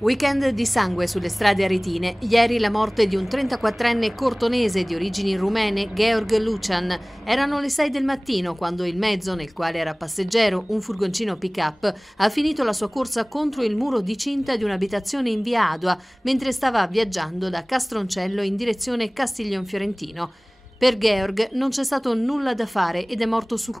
Weekend di sangue sulle strade aretine. Ieri la morte di un 34enne cortonese di origini rumene, Georg Lucian. Erano le 6 del mattino quando il mezzo, nel quale era passeggero, un furgoncino pick-up, ha finito la sua corsa contro il muro di cinta di un'abitazione in via Adua mentre stava viaggiando da Castroncello in direzione Castiglion Fiorentino. Per Georg non c'è stato nulla da fare ed è morto sul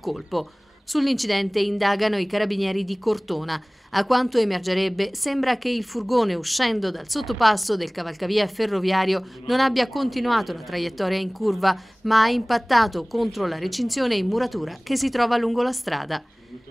colpo. Sull'incidente indagano i carabinieri di Cortona. A quanto emergerebbe, sembra che il furgone uscendo dal sottopasso del cavalcavia ferroviario non abbia continuato la traiettoria in curva, ma ha impattato contro la recinzione in muratura che si trova lungo la strada.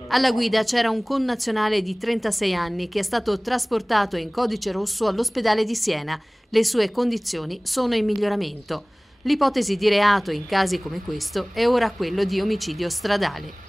Alla guida c'era un connazionale di 36 anni che è stato trasportato in codice rosso all'ospedale di Siena. Le sue condizioni sono in miglioramento. L'ipotesi di reato in casi come questo è ora quello di omicidio stradale.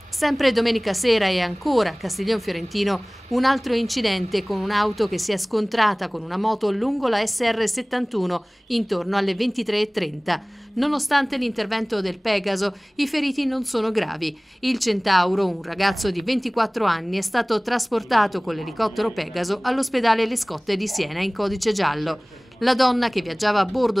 Sempre domenica sera e ancora a Castiglion Fiorentino un altro incidente con un'auto che si è scontrata con una moto lungo la SR71 intorno alle 23.30. Nonostante l'intervento del Pegaso, i feriti non sono gravi. Il Centauro, un ragazzo di 24 anni, è stato trasportato con l'elicottero Pegaso all'ospedale Le Scotte di Siena in codice giallo. La donna che viaggiava a bordo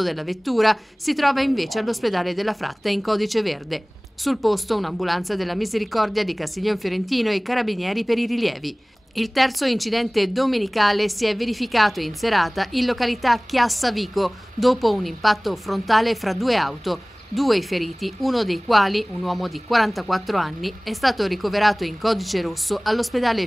della vettura si trova invece all'ospedale della Fratta in codice verde. Sul posto un'ambulanza della Misericordia di Castiglion Fiorentino e i carabinieri per i rilievi. Il terzo incidente domenicale si è verificato in serata in località Chiassa Vico dopo un impatto frontale fra due auto. Due feriti, uno dei quali, un uomo di 44 anni, è stato ricoverato in codice rosso all'ospedale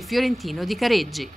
fiorentino di Careggi.